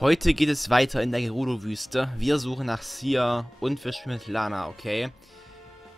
Heute geht es weiter in der Gerudo-Wüste. Wir suchen nach Sia und wir spielen mit Lana, okay?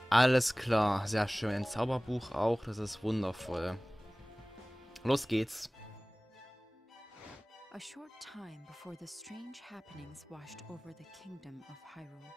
Alles klar, sehr schön. Ein Zauberbuch auch, das ist wundervoll. Los geht's. A short time before the strange happenings washed over the kingdom of Hyrule,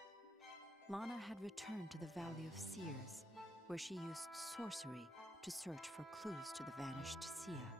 Lana had returned to the Valley of Seers, where she used sorcery to search for clues to the vanished Sia.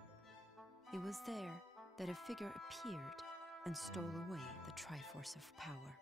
It was there that a figure appeared and stole away the Triforce of Power.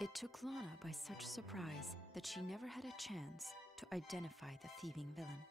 It took Lana by such surprise that she never had a chance to identify the thieving villain.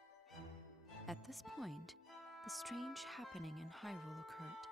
At this point, the strange happening in Hyrule occurred,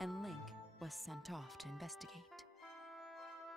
and Link was sent off to investigate.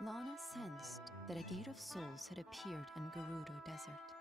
Lana sensed that a Gate of Souls had appeared in Gerudo Desert.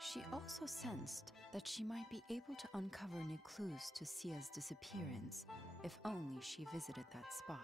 She also sensed that she might be able to uncover new clues to Sia's disappearance if only she visited that spot.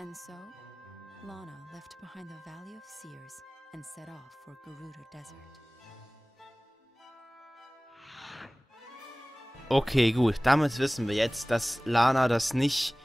And so, Lana left behind the Valley of Seers and set off for Gerudo Desert. Okay, gut. Damit wissen wir jetzt, dass Lana das nicht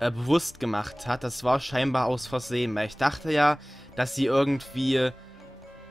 äh, bewusst gemacht hat. Das war scheinbar aus Versehen, weil ich dachte ja, dass sie irgendwie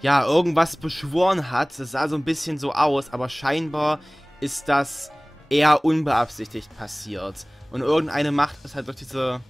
ja, irgendwas beschworen hat. Das sah so ein bisschen so aus, aber scheinbar ist das eher unbeabsichtigt passiert. Und irgendeine Macht ist halt durch diese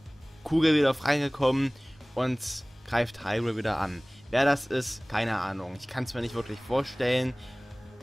Kugel wieder freigekommen und greift Hyrule wieder an. Wer das ist, keine Ahnung. Ich kann es mir nicht wirklich vorstellen,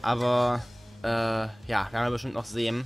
aber äh, ja, werden wir bestimmt noch sehen.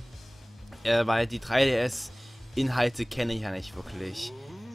Äh, weil die 3DS-Inhalte kenne ich ja nicht wirklich.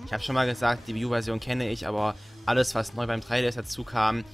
Ich habe schon mal gesagt, die Wii U-Version kenne ich, aber alles, was neu beim 3DS dazu kam,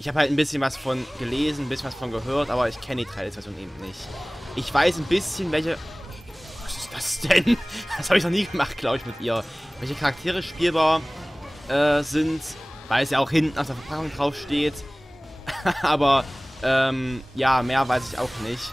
ich habe halt ein bisschen was von gelesen, ein bisschen was von gehört, aber ich kenne die 3DS-Version eben nicht. Ich weiß ein bisschen, welche... Was ist das denn? Das habe ich noch nie gemacht, glaube ich, mit ihr. Welche Charaktere spielbar äh, sind, weil es ja auch hinten auf der Verpackung drauf steht. aber, ähm, ja, mehr weiß ich auch nicht.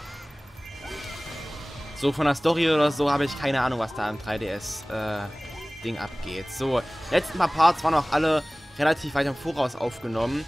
So von der Story oder so habe ich keine Ahnung, was da im 3DS-Ding äh, abgeht. So, letzten paar Parts waren auch alle relativ weit im Voraus aufgenommen.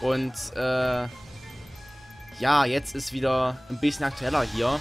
Und äh, ja, jetzt ist wieder ein bisschen aktueller hier.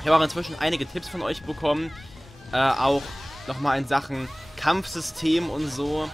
Ich habe auch inzwischen einige Tipps von euch bekommen. Äh, auch nochmal in Sachen Kampfsystem und so.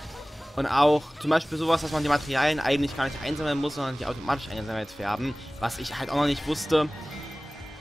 Und auch zum Beispiel sowas, dass man die Materialien eigentlich gar nicht einsammeln muss, sondern die automatisch eingesammelt werden. Was ich halt auch noch nicht wusste.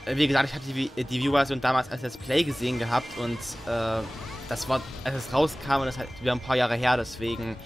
Äh, wie gesagt, ich hatte die, die View-Version damals als Let's Play gesehen gehabt und äh, das war, als es rauskam und das ist halt wieder ein paar Jahre her, deswegen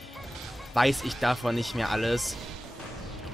weiß ich davon nicht mehr alles.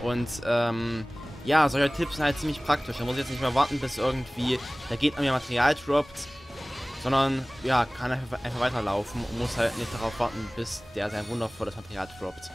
Und ähm, ja, solche Tipps sind halt ziemlich praktisch. Da muss ich jetzt nicht mehr warten, bis irgendwie der Gegner mir Material droppt, sondern ja, kann einfach, einfach weiterlaufen und muss halt nicht darauf warten, bis der sein wundervolles Material droppt.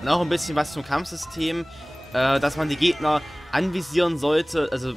Und auch ein bisschen was zum Kampfsystem, äh, dass man die Gegner anvisieren sollte, also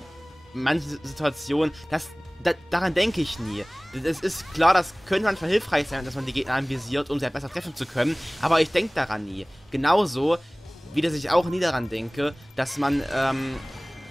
manche Situationen, das, da, daran denke ich nie. Es ist klar, das könnte manchmal hilfreich sein, dass man die Gegner anvisiert, um sie halt besser treffen zu können, aber ich denke daran nie. Genauso wie dass ich auch nie daran denke, dass man ähm,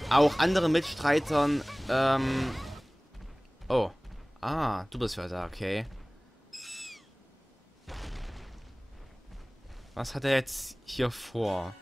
auch anderen Mitstreitern, ähm, oh, ah, du bist ja da, okay. Was hat er jetzt hier vor?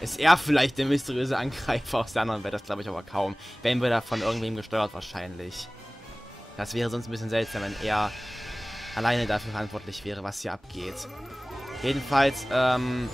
Ist er vielleicht der mysteriöse Angreifer aus der anderen Welt? Das glaube ich aber kaum. Wenn wir da von irgendwem gesteuert wahrscheinlich. Das wäre sonst ein bisschen seltsam, wenn er alleine dafür verantwortlich wäre, was hier abgeht. Jedenfalls, ähm,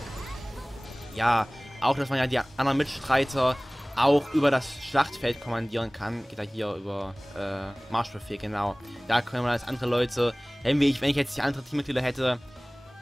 ja, auch, dass man ja die anderen Mitstreiter auch über das Schlachtfeld kommandieren kann. Geht da hier über äh, Marschbefehl, genau. Da können wir als andere Leute, wenn ich, wenn ich jetzt die andere Teammitglieder hätte,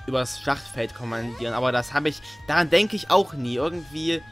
über das Schlachtfeld kommandieren. Aber das habe ich, daran denke ich auch nie. Irgendwie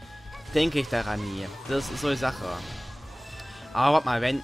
denke ich daran nie. Das ist so eine Sache. Aber warte mal, wenn,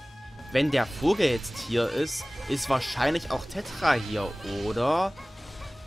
wenn der Vogel jetzt hier ist, ist wahrscheinlich auch Tetra hier, oder?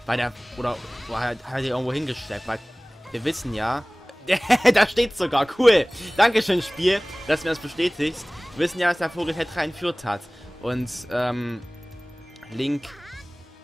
Weil der, oder, oder hat, hat er irgendwo hingestellt, weil wir wissen ja... da steht sogar, cool. Dankeschön, Spiel, dass du mir das bestätigst. Wir wissen ja, dass der Vogel Tetra entführt hat. Und, ähm, Link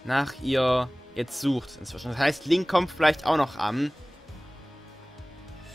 nach ihr jetzt sucht inzwischen. Das heißt, Link kommt vielleicht auch noch an.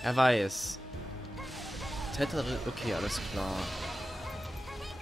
Er weiß. Tetra, okay, alles klar.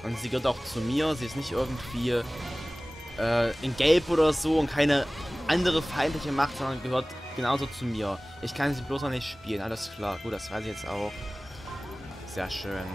Und sie gehört auch zu mir. Sie ist nicht irgendwie äh, in Gelb oder so und keine andere feindliche Macht, sondern gehört genauso zu mir. Ich kann sie bloß noch nicht spielen, alles klar. Gut, das weiß ich jetzt auch. Sehr schön.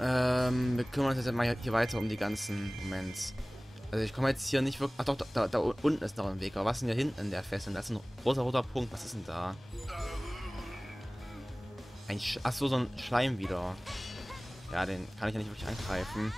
Äh, Ähm, wir kümmern uns jetzt mal hier weiter um die ganzen Moment. Also ich komme jetzt hier nicht wirklich... Ach doch, da, da, unten ist noch ein Weg. Aber was ist denn hier hinten in der Festung? Das ist ein rosa roter Punkt. Was ist denn da? Ein Sch Ach so, so ein Schleim wieder. Ja, den kann ich ja nicht wirklich angreifen.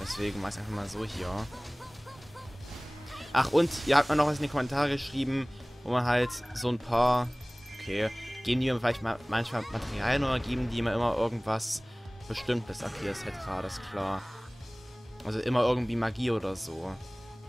Deswegen mach ich einfach mal so hier. Ach, und ihr habt mir noch was in die Kommentare geschrieben, wo man halt so ein paar... Okay, geben die mir vielleicht mal manchmal Materialien oder geben die mir immer irgendwas Bestimmtes? Okay, das ist halt gerade, ist klar. Also immer irgendwie Magie oder so.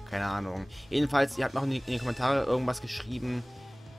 Keine Ahnung. Jedenfalls, ihr habt noch in die, in die Kommentare irgendwas geschrieben.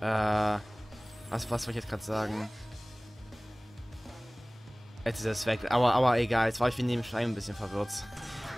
Äh, was, was wollte ich jetzt gerade sagen? Jetzt ist es weg. Aber, aber egal. Jetzt war ich wegen dem Schleim ein bisschen verwirrt.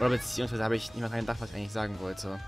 Oder beziehungsweise habe ich nicht mehr gedacht, was ich eigentlich sagen wollte.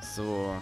So.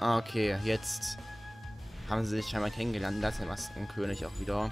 Okay, jetzt haben sie sich scheinbar kennengelernt. Da ist der Maskenkönig auch wieder.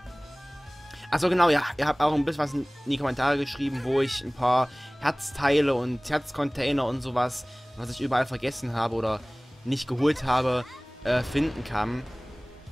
Achso, genau, ja, ihr habt auch ein bisschen was in die Kommentare geschrieben, wo ich ein paar Herzteile und Herzcontainer und sowas, was ich überall vergessen habe oder nicht geholt habe, äh, finden kann.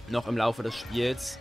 Noch im Laufe des Spiels.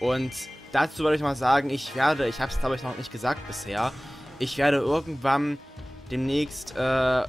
Und dazu würde ich mal sagen, ich werde, ich habe es glaube ich noch nicht gesagt bisher, ich werde irgendwann demnächst, äh,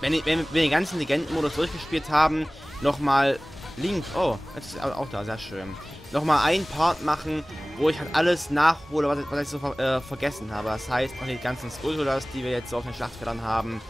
wenn, ich, wenn wir den ganzen Legendenmodus durchgespielt haben, nochmal Link, oh, jetzt ist auch da, sehr schön nochmal einen Part machen, wo ich halt alles nachhole, was, was ich so äh, vergessen habe. Das heißt, noch die ganzen Skulpturas, die wir jetzt so auf den Schlachtfeldern haben,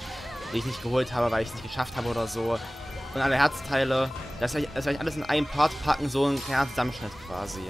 die ich nicht geholt habe, weil ich es nicht geschafft habe oder so. Und alle Herzteile, das werde ich, das ich alles in einen Part packen, so ein kleiner Zusammenschnitt quasi.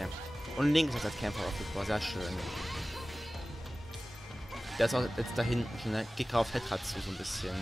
Und links ist als Camper verfügbar, sehr schön. Der ist auch jetzt da hinten schon, ne? Geht auf Tetra zu, so ein bisschen.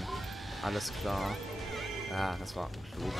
Alles klar. Ja, das war klug.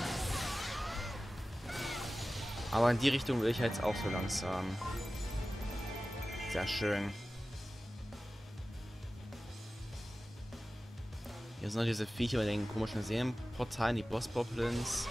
Aber in die Richtung will ich jetzt auch so langsam. Sehr schön. Hier sind noch diese Viecher mit den komischen Seelenportalen, die Boss-Boblins.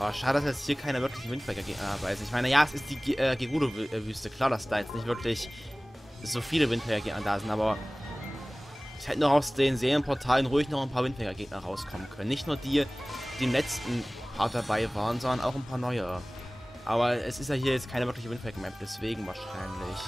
Aber schade, dass jetzt hier keine wirklichen Windbreaker-Gegner dabei sind. Ich meine, ja, es ist die äh, Gerudo-Wüste. Klar, dass da jetzt nicht wirklich so viele Windbreaker-Gegner da sind, aber es hätten noch aus den Serienportalen ruhig noch ein paar Windfänger-Gegner rauskommen können. Nicht nur die, die im letzten Part dabei waren, sondern auch ein paar neue. Aber es ist ja hier jetzt keine wirkliche Windfänger-Map, deswegen wahrscheinlich.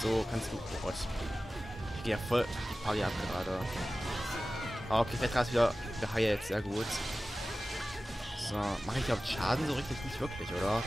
So kannst du... Oh, ich gehe ja voll die Party ab gerade. Ah, okay, Fetra ist wieder geheilt, sehr gut. So, mache ich überhaupt Schaden so richtig nicht wirklich, oder?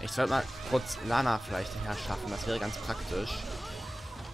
Ich sollte mal kurz Lana vielleicht her schaffen. Das wäre ganz praktisch.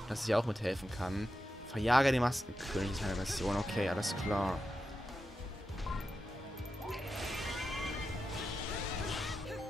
Dass ich auch mithelfen kann. Verjager den Maskenkönig ist meine Mission. Okay, alles klar.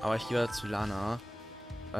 Aber ich gehe zu Lana. Äh,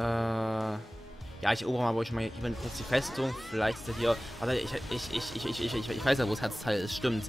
ja, ich erobere mal, wo ich mal hier bin, kurz die Festung. Vielleicht ist er hier. Warte, ich, ich, ich, ich, ich, ich, ich, ich weiß ja, wo das Herzteil ist. Stimmt.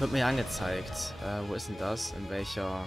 Wird mir angezeigt. Äh, wo ist denn das? In welcher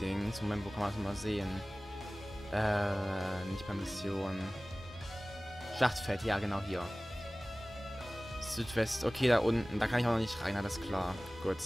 Ding? Moment, wo kann man das mal sehen? Äh, nicht bei Mission. Schlachtfeld, ja, genau hier. Südwest, okay, da unten. Da kann ich auch noch nicht rein, alles klar. Gut.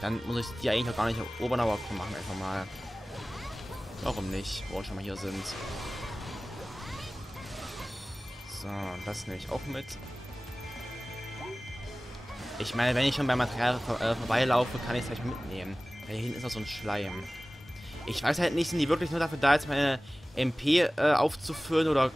Dann muss ich die eigentlich auch gar nicht erobern, aber komm, machen einfach mal. Warum nicht, wo wir schon mal hier sind. So, das nehme ich auch mit. Ich meine, wenn ich schon beim Material vor, äh, vorbeilaufe, kann ich es gleich mitnehmen. Da hinten ist noch so ein Schleim. Ich weiß halt nicht, sind die wirklich nur dafür da, jetzt meine MP äh, aufzuführen oder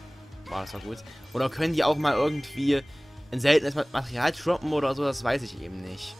Boah, das war gut. Oder können die auch mal irgendwie ein seltenes Material droppen oder so, das weiß ich eben nicht.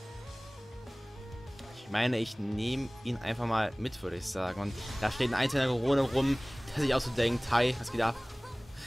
Ich meine, ich nehme ihn einfach mal mit, würde ich sagen. Und da steht ein einzelner Corona rum, der sich auch so denkt, hi, was geht ab?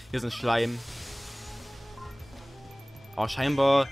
Hier ist ein Schleim. Aber scheinbar,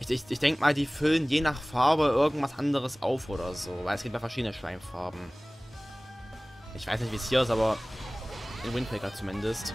ich, ich, ich denke mal, die füllen je nach Farbe irgendwas anderes auf oder so. Weil es gibt ja verschiedene Schleimfarben. Ich weiß nicht, wie es hier ist, aber in Windbreaker zumindest.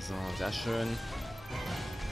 So, sehr schön.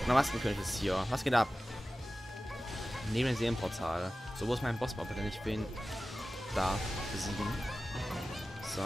Na, Maskenkönig ist hier. Was geht ab? Neben dem Seelenportal. So, wo ist mein Bossbau? Denn ich bin da besiegen. So.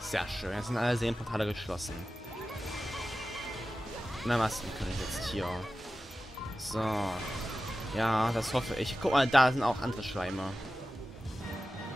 Sehr schön. Jetzt sind alle Seelenportale geschlossen. Na, Maskenkönig jetzt hier. So. Ja, das hoffe ich. Guck mal, da sind auch andere Schleime.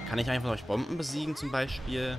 Kann ich einfach durch Bomben besiegen zum Beispiel?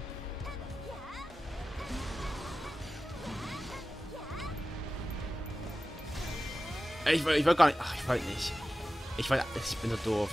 Ich, ich wollte gar nicht. Ach, ich wollte nicht. Ich, war, ich bin so doof.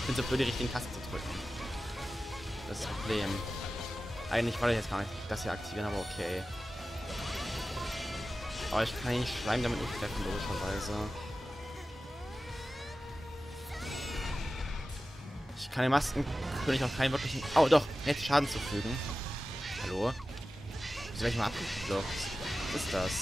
Ich bin so blöd, die richtigen Tasten zu drücken. Das ist das Problem. Eigentlich wollte ich jetzt gar nicht das hier aktivieren, aber okay. Aber ich kann den Schleim damit nicht treffen, logischerweise. Ich kann den Maskenkönig auch keinen wirklichen... Oh, doch, jetzt Schaden zufügen. Hallo? Wieso werde ich mal abgeblockt? Was ist das?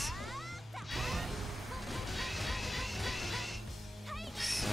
So.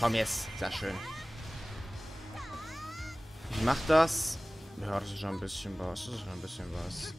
Komm jetzt. Sehr schön. Wie macht das? Ja, das ist schon ein bisschen was. Das ist schon ein bisschen was.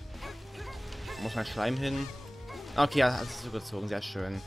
Muss mein Schleim hin. Okay, hat es zugezogen. Sehr schön.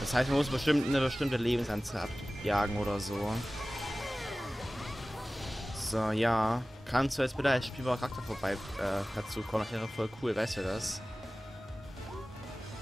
Das heißt, man muss bestimmt eine bestimmte Lebensanzahl abjagen oder so. So, ja. Kannst du jetzt bitte als spielbarer Charakter vorbei äh, dazu kommen? Das wäre voll cool, weißt du das?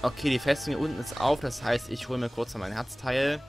Okay, die Festung hier unten ist auf. Das heißt, ich hole mir kurz mein Herzteil.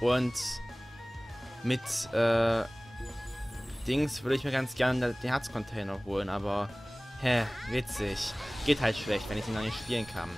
Und mit äh, Dings würde ich mir ganz gerne den Herzcontainer holen, aber hä, witzig. Geht halt schlecht, wenn ich ihn noch nicht spielen kann.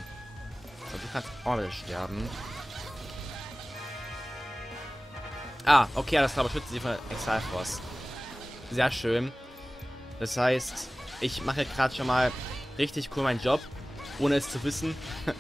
So, du kannst wieder sterben. Ah, okay, das aber schützt sie von Exalfrost. Sehr schön. Das heißt, ich mache gerade schon mal richtig cool meinen Job, ohne es zu wissen.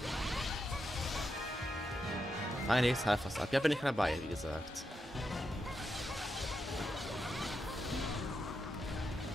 ah, nee, Exalfrost ab. Ja, bin ich dabei, wie gesagt.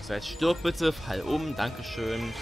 So, jetzt stirb bitte, fall um, Dankeschön.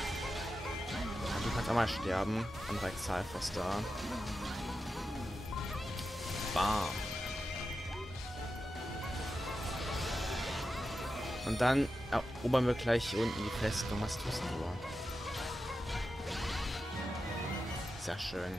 Du kannst auch mal sterben. Anderer Exalfrost da. Bam. Und dann erobern wir gleich unten die Festung. Was tust du? Sehr schön.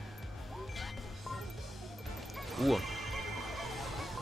Uh.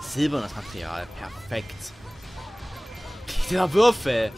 Silbernes Material. Perfekt. Dieser Würfel.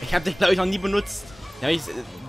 Ich habe den, glaube ich, noch nie benutzt. Ich,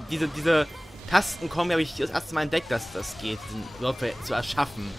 diese, diese Tasten kommen, habe ich das erste Mal entdeckt, dass das geht, diesen Würfel zu erschaffen.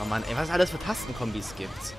Oh Mann, ey, was es alles für Tastenkombis gibt.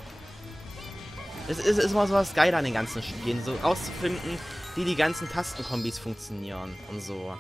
Es ist, ist immer so was geil an den ganzen Spielen, so rauszufinden, wie die ganzen Tastenkombis funktionieren und so.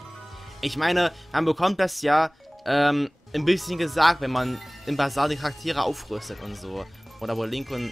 Ich meine, man bekommt das ja ähm, ein bisschen gesagt, wenn man im Basar die Charaktere aufrüstet und so. Oder wo Link und,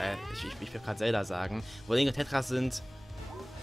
äh, ich, ich, ich will gerade Zelda sagen, wo Link und Tetra sind,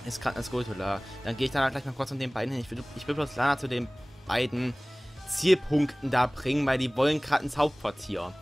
ist gerade ein Skulltula. Dann gehe ich dann gleich mal kurz an den beiden hin. Ich will, ich will bloß Lana zu den beiden Zielpunkten da bringen, weil die wollen gerade ins Hauptquartier.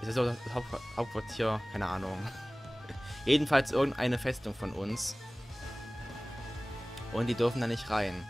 Ist das so das Haupt Hauptquartier? Keine Ahnung. Jedenfalls irgendeine Festung von uns. Und die dürfen da nicht rein.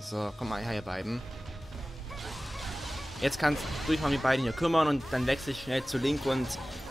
So, komm mal her, ihr beiden. Jetzt kannst du dich mal um die beiden hier kümmern und dann wechsle ich schnell zu Link und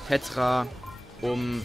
Petra um...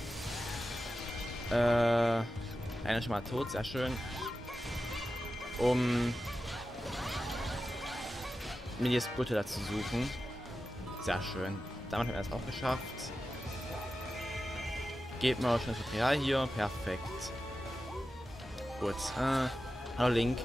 Äh, einer schon mal tot, sehr schön. Um mir die Brüte dazu suchen. Sehr schön. Damit haben wir das auch geschafft. Gebt mir schon das Material hier. Perfekt. Gut. Äh, hallo Link.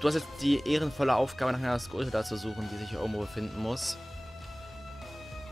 Du hast jetzt die ehrenvolle Aufgabe, nach einer Skulptur zu suchen, die sich hier irgendwo befinden muss.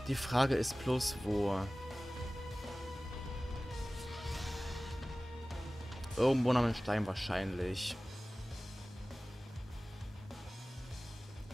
Die Frage ist bloß, wo... Irgendwo noch ein Stein wahrscheinlich.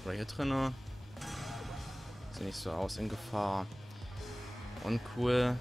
Oder hier drinnen. Sieht nicht so aus in Gefahr. Uncool.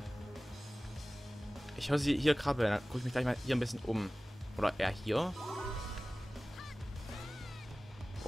Ich höre sie hier krabbeln. Dann gucke ich mich gleich mal hier ein bisschen um. Oder eher hier.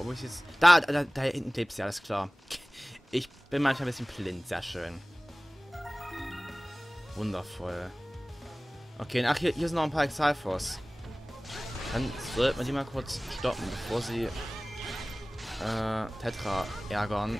Wo ich jetzt... Da, da, da hinten lebt sie, alles klar. Ich bin manchmal ein bisschen blind, sehr schön. Wundervoll. Okay, ach, hier, hier sind noch ein paar Exalfos. Dann sollte man die mal kurz stoppen, bevor sie äh, Tetra ärgern.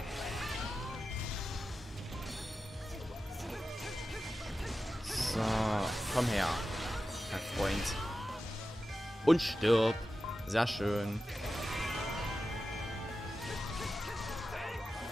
So, komm her, mein Freund. Und stirb. Sehr schön.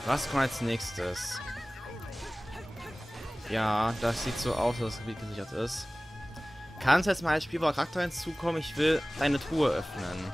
Was kommt als nächstes? Ja, das sieht so aus, dass das Gebiet gesichert ist. Kannst jetzt mal als spielbarer Charakter hinzukommen? Ich will deine Truhe öffnen.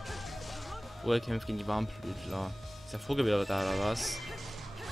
Oder kämpft gegen die Warmblütler. Ist der Vogel wieder da oder was?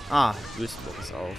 Ah, Wüstenburg ist auf.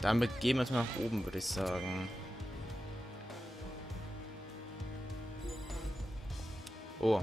Dann begeben wir uns mal nach oben, würde ich sagen. Oh.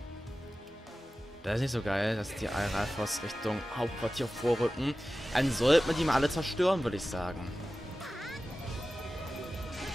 Das ist nicht so geil, dass die Alrafos Richtung Hauptquartier vorrücken. Dann sollten wir die mal alle zerstören, würde ich sagen.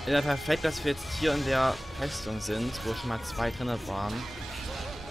Ist ja perfekt, dass wir jetzt hier in der Festung sind, wo schon mal zwei drin waren.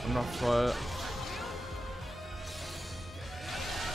Wundervoll.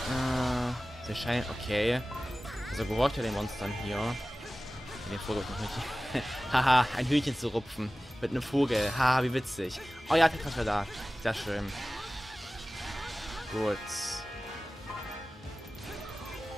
Äh, sie scheinen... Okay. Also gehorcht ja den Monstern hier. Den Vogel noch nicht. Haha, ein Hühnchen zu rupfen. Mit einem Vogel. Haha, wie witzig. Oh ja, Petras war da. Sehr schön. Gut.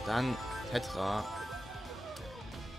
Dann Tetra.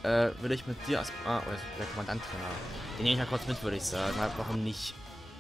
Äh, würde ich mit dir als... Ah, oh, der Kommandant-Trainer. Den nehme ich mal kurz mit, würde ich sagen. Warum nicht?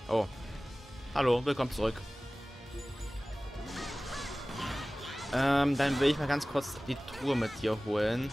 Oh. Hallo, willkommen zurück. Ähm, dann will ich mal ganz kurz die Truhe mit dir holen.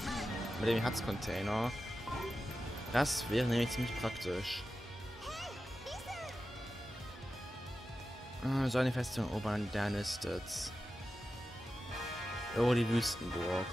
Mit dem Herzcontainer. Das wäre nämlich ziemlich praktisch. Äh, soll die Festung erobern, dann ist es. Oh, die Wüstenburg.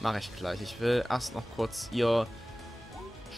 Mache ich gleich. Ich will erst noch kurz ihr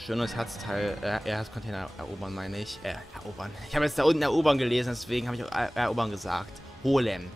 schönes Herzteil, äh, Herzcontainer erobern, meine ich. Äh, erobern. Ich habe jetzt da unten erobern gelesen, deswegen habe ich auch erobern gesagt. Holen.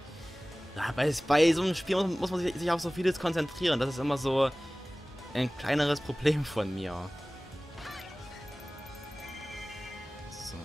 Ja, bei, bei so einem Spiel muss, muss man sich, sich auf so vieles konzentrieren. Das ist immer so ein kleineres Problem von mir. So.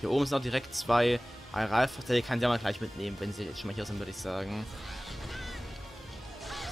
Hier oben sind auch direkt zwei Ralf, die kann sie ja mal gleich mitnehmen, wenn sie jetzt schon mal hier sind, würde ich sagen.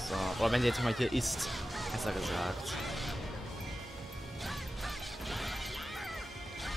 So, oder wenn sie jetzt schon mal hier ist, besser gesagt.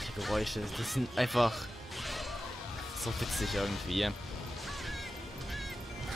Die Geräusche, das sind einfach so witzig irgendwie.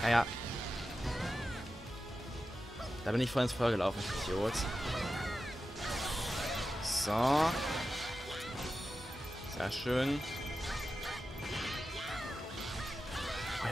Naja. Da bin ich vorhin ins Feuer gelaufen, Idiot. So. Sehr schön.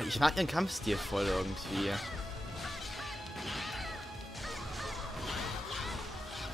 Ich mag den Kampfstil voll irgendwie.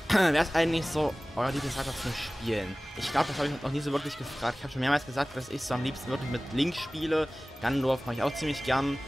Wer ist eigentlich so euer Lieblingscharakter zum Spielen? Ich glaube, das habe ich noch nie so wirklich gefragt. Ich habe schon mehrmals gesagt, dass ich so am liebsten wirklich mit Link spiele. Gandorf mache ich auch ziemlich gern.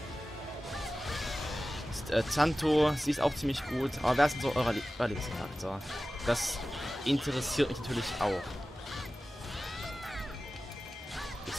Äh, Zanto, sie ist auch ziemlich gut. Aber wer ist denn so euer, euer Lieblingscharakter? Das interessiert mich natürlich auch.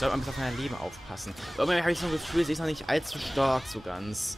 Sollte ein bisschen auf mein Leben aufpassen. Irgendwie habe ich so ein Gefühl, sie ist noch nicht allzu stark so ganz.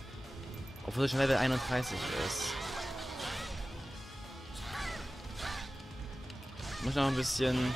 Obwohl sie schon Level 31 ist. Ich muss noch ein bisschen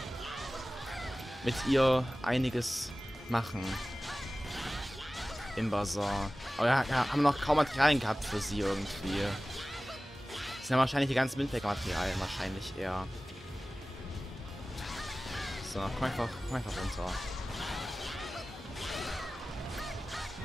mit ihr einiges machen. Im Bazar. Aber ja, ja, haben noch kaum Materialien gehabt für sie irgendwie. Das sind ja wahrscheinlich die ganzen Windbreaker-Materialien, wahrscheinlich eher. So, komm einfach, komm einfach runter.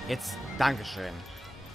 Jetzt, Dankeschön.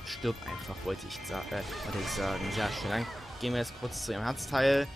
Stirb einfach, wollte ich, äh, wollte ich sagen. Sehr schön. Dann gehen wir jetzt kurz zu ihrem Herzteil.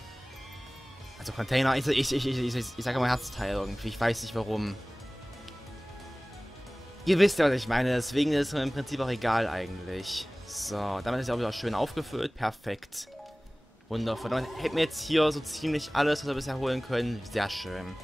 Also Container, ich, ich, ich, ich, ich, ich sage mal Herzteil irgendwie. Ich weiß nicht warum. Ihr wisst ja, was ich meine. Deswegen ist es im Prinzip auch egal eigentlich. So, damit ist er auch wieder schön aufgefüllt. Perfekt. Wundervoll. Dann hätten wir jetzt hier so ziemlich alles, was wir bisher holen können. Sehr schön.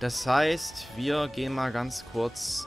Das heißt, wir gehen mal ganz kurz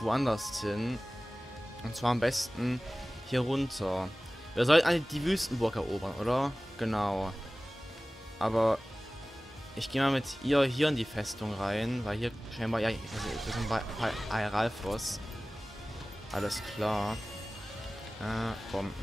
woanders hin. Und zwar am besten hier runter. Wir sollten eigentlich die Wüstenburg erobern, oder? Genau. Aber ich gehe mal mit ihr hier in die Festung rein, weil hier scheinbar, ja, wir sind bei Aeralfos. Alles klar. Äh, Bomben.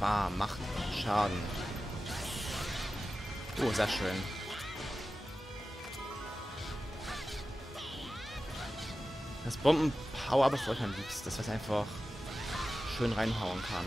Bam, macht Schaden. Oh, sehr schön. Das Bomben-Power aber ist euch am liebsten, dass was einfach schön reinhauen kann.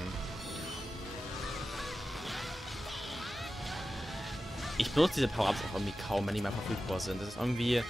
Ich benutze diese Power-Ups auch irgendwie kaum, wenn die mal verfügbar sind. Das ist irgendwie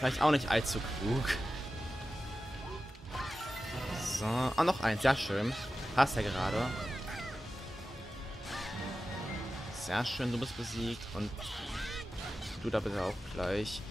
vielleicht auch nicht allzu klug. So, ah, noch eins, sehr schön. Passt ja gerade. Sehr schön, du bist besiegt und du da bitte auch gleich.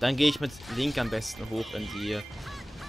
Dann gehe ich mit Link am besten hoch in die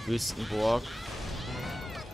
Wüstenburg.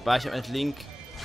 Weil ich mit Link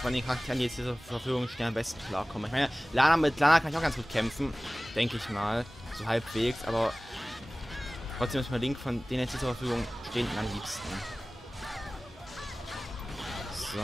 von den Charakteren, die jetzt hier zur Verfügung stehen, am besten klarkomme. Ich meine, Lana mit Lana kann ich auch ganz gut kämpfen, denke ich mal. So halbwegs, aber trotzdem ist mir Link von denen jetzt hier zur Verfügung stehen am liebsten. So.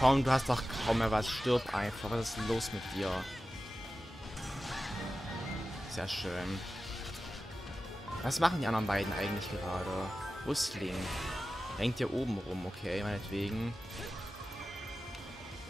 komm, du hast doch kaum mehr was. Stirb einfach. Was ist los mit dir? Sehr schön. Was machen die anderen beiden eigentlich gerade? Link? Hängt hier oben rum, okay, meinetwegen.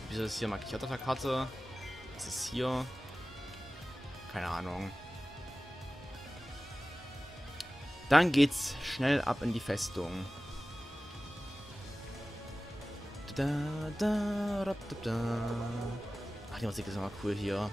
Wieso ist hier markiert auf der Karte? Was ist hier? Keine Ahnung. Dann geht's schnell ab in die Festung. Da, da, da, Ach, die Musik ist immer cool hier.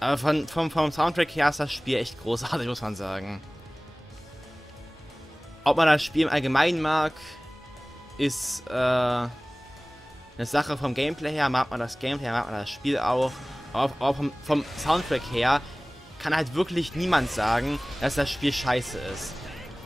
Aber von, vom, vom Soundtrack her ist das Spiel echt großartig, muss man sagen. Ob man das Spiel im Allgemeinen mag, ist äh, eine Sache vom Gameplay her. Mag man das Gameplay, mag man das Spiel auch. Aber auch vom, vom Soundtrack her kann halt wirklich niemand sagen, dass das Spiel scheiße ist.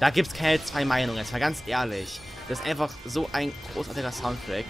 Da gibt es keine zwei Meinungen, jetzt mal ganz ehrlich. Das ist einfach so ein großartiger Soundtrack.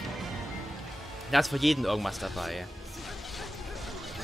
Da ist für jeden irgendwas dabei.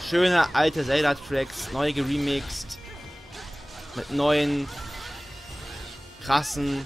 Schöne alte Zelda-Tracks, neu geremixed. Mit neuen, krassen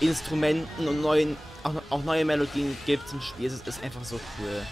Instrumenten und neuen, auch, auch neue Melodien gibt zum Spiel. Es ist einfach so cool.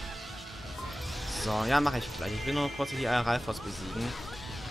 So, ja, mache ich gleich. Ich will nur kurz die Ralphos besiegen.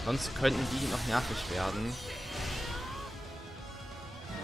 Sonst könnten die noch nervig werden.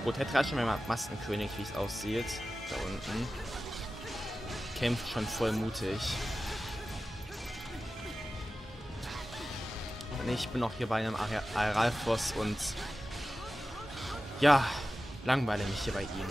Gut, Tetra ist schon mal Maskenkönig, wie es aussieht. Da unten. Kämpft schon voll mutig. Und ich bin noch hier bei einem Aralfos und ja, langweile mich hier bei ihm.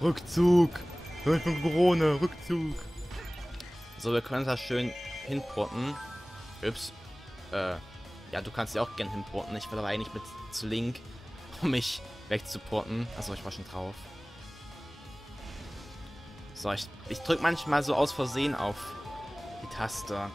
Rückzug! Bin Corona, Rückzug! So, wir können das schön hinporten. Ups. Äh, ja, du kannst ja auch gerne hinporten. Ich will aber eigentlich mit zu Link um mich wegzuporten. Achso, ich war schon drauf. So, ich, ich drücke manchmal so aus Versehen auf die Taste.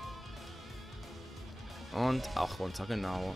Und auch runter, genau.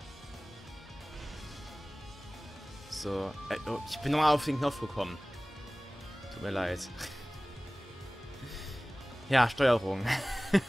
So, äh, oh, ich bin nochmal auf den Knopf gekommen. Tut mir leid. ja, Steuerung.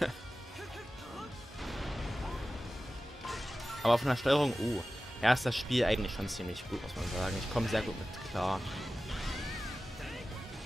Aber von der Steuerung, uh, ja, ist das Spiel eigentlich schon ziemlich gut, muss man sagen. Ich komme sehr gut mit klar.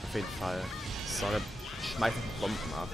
Auf jeden Fall. So, wir schmeißen Bomben ab.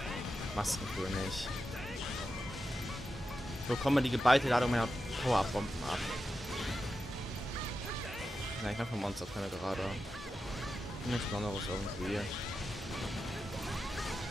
Maskenkönig. Ich bekomme die geballte Ladung meiner Power-Bomben ab. Ja, ich von Monster drin gerade. Nichts Besonderes irgendwie.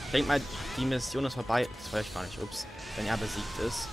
Ich denke mal, die Mission ist vorbei. Das weiß ich gar nicht. Ups. Wenn er besiegt ist.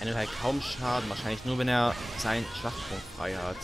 Er halt kaum Schaden. Wahrscheinlich nur, wenn er seinen Schlachtpunkt frei hat.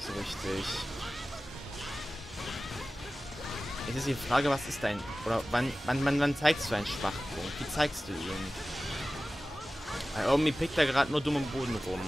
So richtig. Jetzt ist die Frage, was ist dein... Oder wann, wann, wann, wann zeigst du einen Schwachpunkt? Wie zeigst du ihn? Weil irgendwie pickt er gerade nur dumm im Boden rum.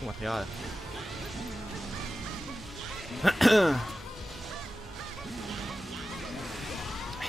Oh, Material.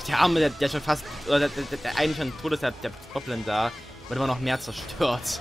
der Arme, der, der schon fast, oder der, der, der eigentlich schon tot ist, der, der Moblin da, wird immer noch mehr zerstört.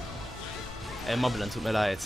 Ey, Moblin, tut mir leid.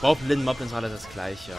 Moblin, Moblin ist alles das gleiche.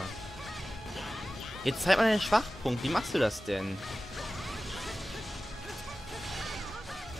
Jetzt zeigt man den Schwachpunkt. Wie machst du das denn?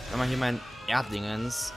Wenn man hier mein Erdingens.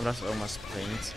Oder das irgendwas bringt.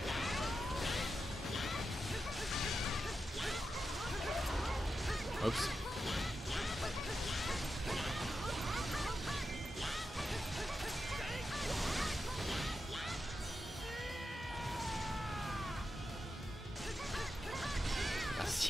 Ups.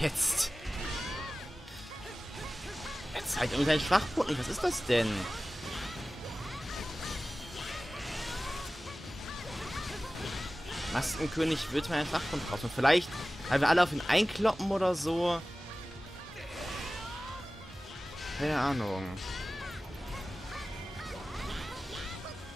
jetzt? Er zeigt irgendwie seinen Schwachpunkt nicht. Was ist das denn? Maskenkönig wird mal einen Schwachpunkt drauf. Und vielleicht, weil wir alle auf ihn einkloppen oder so. Keine Ahnung.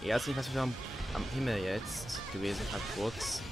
Er ist nicht was wieder am, am Himmel jetzt gewesen hat kurz.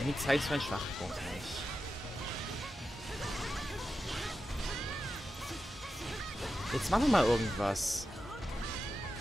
Irgendwie zeigst du meinen Schwachpunkt nicht. Jetzt mach doch mal irgendwas.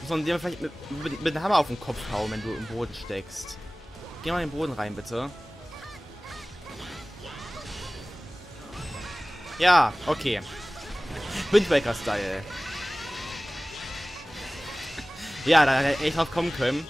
Man dir vielleicht mit, mit, dem Hammer auf den Kopf hauen, wenn du im Boden steckst. Geh mal in den Boden rein, bitte. Ja, okay. Windbreaker-Style. ja, da hätte ich drauf kommen können.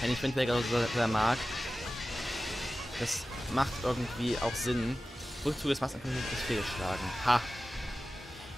wenn ich Wind Waker so sehr mag. Das macht irgendwie auch Sinn. Rückzug des Massenkönigs ist fehlgeschlagen. Ha.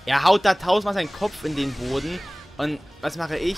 Er haut da tausendmal seinen Kopf in den Boden. Und was mache ich?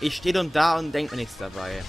Ich stehe dann da und denke mir nichts dabei.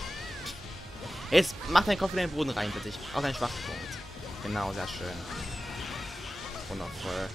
Jetzt mach deinen Kopf in den Boden rein, bitte. Auf deinen Schwachpunkt. Genau, sehr schön. Wundervoll.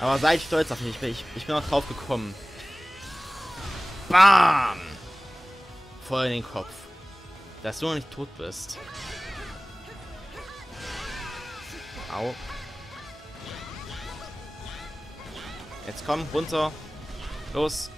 Aber seid stolz auf mich. Ich bin, ich, ich bin auch drauf gekommen. Bam! Voll in den Kopf. Dass du noch nicht tot bist. Au. Jetzt komm, runter. Los.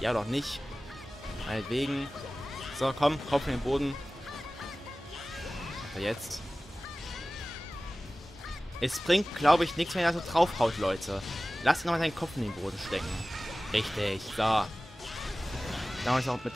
Ja, doch nicht. Meinetwegen. So, komm, Kopf in den Boden. Aber jetzt. Es bringt, glaube ich, nichts, wenn er so draufhaut, Leute. Lass ihn nochmal seinen Kopf in den Boden stecken. Richtig, so. Damals auch mit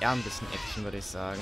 eher ein bisschen Action, würde ich sagen.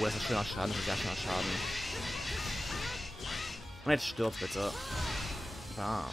Oh, das ist ein schöner Schaden, das ist ein sehr schöner Schaden. Und jetzt stirbt bitte. Bam.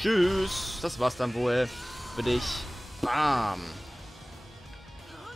Tschüss. Das war's dann wohl für dich. Bam.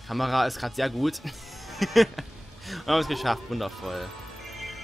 Kamera ist gerade sehr gut. Wir haben es geschafft. Wundervoll.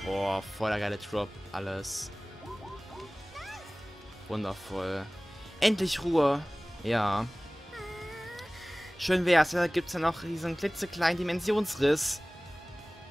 Boah, voll der geile Drop. Alles. Wundervoll. Endlich Ruhe. Ja. Schön wär's. Da gibt's ja noch diesen klitzekleinen Dimensionsriss.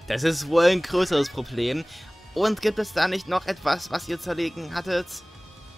Das ist wohl ein größeres Problem. Und gibt es da nicht noch etwas, was ihr zerlegen hattet?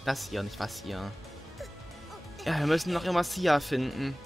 Das ihr, nicht was ihr. Ja, wir müssen noch immer Sia finden.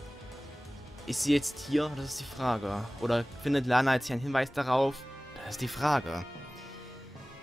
Ist sie jetzt hier? Das ist die Frage. Oder findet Lana jetzt hier einen Hinweis darauf? Das ist die Frage.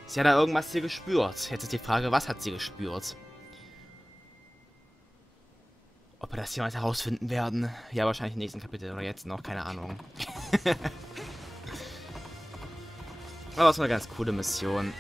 Sie hat da irgendwas hier gespürt. Jetzt ist die Frage, was hat sie gespürt? Ob wir das jemals herausfinden werden? Ja, wahrscheinlich im nächsten Kapitel oder jetzt noch, keine Ahnung. Aber war eine ganz coole Mission.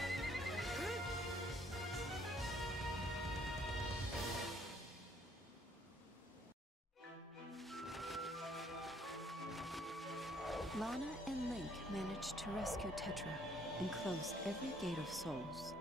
Lana and Link managed to rescue Tetra and close every gate of souls.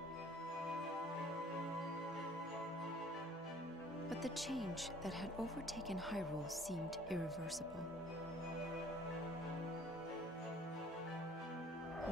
But the change that had overtaken Hyrule seemed irreversible.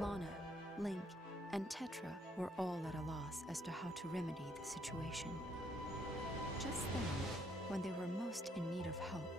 Lana, Link, and Tetra were all at a loss as to how to remedy the situation. Just then, when they were most in need of help,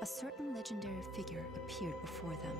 a certain legendary figure appeared before them.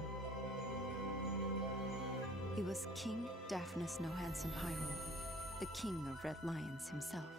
It was King Daphnis Nohansen Hyrule, the king of Red Lions himself.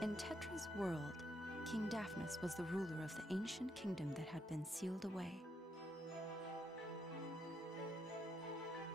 In Tetra's world, King Daphnis was the ruler of the ancient kingdom that had been sealed away.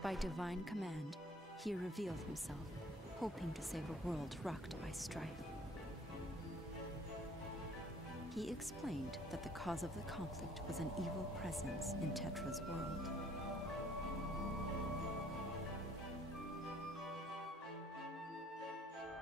By divine command, he revealed himself, hoping to save a world rocked by strife. He explained that the cause of the conflict was an evil presence in Tetra's world.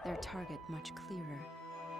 Their target much clearer,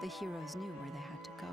the heroes knew where they had to go.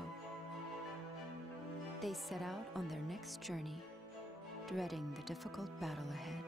They set out on their next journey, dreading the difficult battle ahead.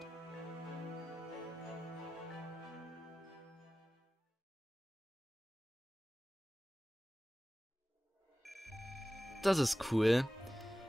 Das ist cool.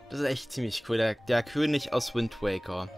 Das ist echt ziemlich cool. Der, der König aus Wind Waker.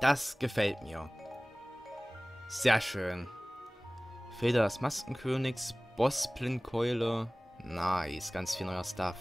Das gefällt mir. Sehr schön. Feder des Maskenkönigs, Bossblindkeule. Nice, ganz viel neuer Stuff.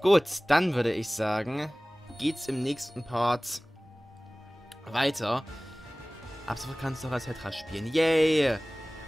Gut, dann würde ich sagen, geht's im nächsten Part weiter. Ab sofort kannst du noch als Tetra spielen. Yay!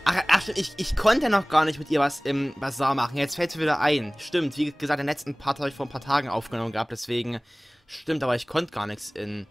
Ach, ach ich, ich konnte noch gar nicht mit ihr was im Bazar machen. Jetzt fällt es wieder ein. Stimmt, wie gesagt, den letzten Part habe ich vor ein paar Tagen aufgenommen gehabt, deswegen... Stimmt, aber ich konnte gar nichts in...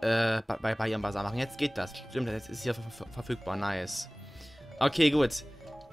Äh, bei, bei ihrem Bazar machen. Jetzt geht das. Stimmt, jetzt ist hier ver ver verfügbar. Nice. Okay, gut.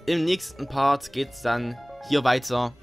Im nächsten Part geht's dann hier weiter.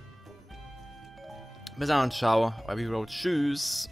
Bis dann und ciao. Road. Tschüss.